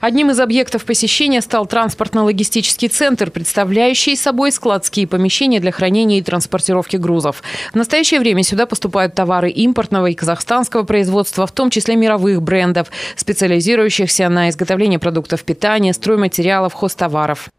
Одним из объектов посещения стал транспортно-логистический центр, представляющий собой складские помещения для хранения и транспортировки грузов. В настоящее время сюда поступают товары импортного и казахстанского производства, в том числе мировых брендов, специализирующихся на изготовлении продуктов питания, стройматериалов, хозтоваров.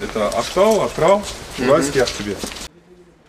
Это Актау, Акрал, Уральский Ахтубе.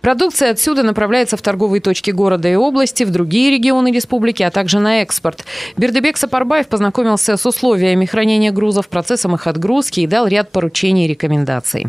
Продукция отсюда направляется в торговые точки города и области, в другие регионы республики, а также на экспорт. Бердыбек Сапарбаев познакомился с условиями хранения грузов, процессом их отгрузки и дал ряд поручений и рекомендаций.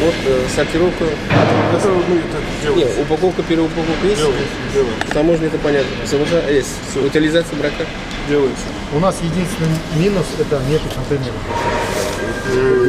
Вот э, сортировка. Это, это Нет, упаковка, переупаковка есть? Делается, делается, Таможня это понятно. СВЖ есть. Утилизация брака. делается. У нас единственный минус – это нету контейнеров.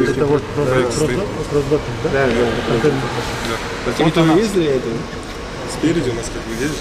Это вот Да, просто стоит. кросс-допинг, да? Да, да. Контейнер. На территории ездили это? Спереди у нас как вы видите,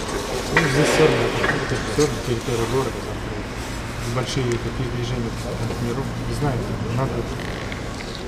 Ну, здесь все равно, это все равно территория города, там большие такие движения контейнеров. Не знаю, надо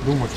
думать.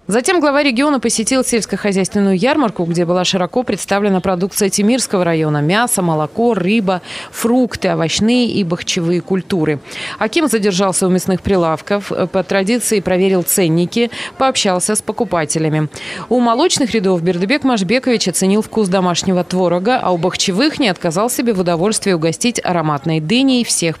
Затем глава региона посетил сельскохозяйственную ярмарку, где была широко представлена продукция Тимирского района – мясо, молоко, рыба, фрукты, овощные и бахчевые культуры. Аким задержался у мясных прилавков, по традиции проверил ценники, пообщался с покупателями. У молочных рядов Бердыбек Машбекович оценил вкус домашнего творога, а у бахчевых не отказал себе в удовольствии угостить ароматной дыней всех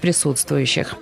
присутствующих.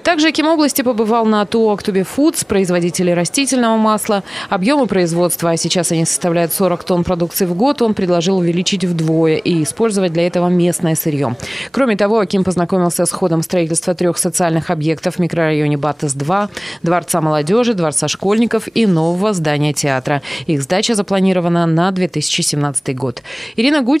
Также Аким области побывал на ТО «Актубе Фудс», производителей растительного масла. Объемы производства, а сейчас они составляют 40 тонн продукции в год, он предложил увеличить вдвое и использовать для этого местное сырье. Кроме того, Аким познакомился с ходом строительства трех социальных объектов в микрорайоне Батыс-2, Дворца молодежи, Дворца школьников и нового здания театра. Их сдача запланирована на 2017 год. Ирина Гудь,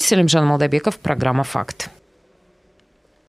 Селимжан Молдобеков, программа «Факт».